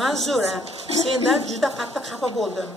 manzura sendan juda qattiq xafa bo'ldim.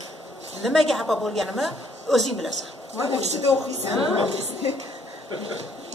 Nimaga xafa bo'lganimni o'zing bilasan. Man universitetda o'qiysan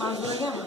manzuragami?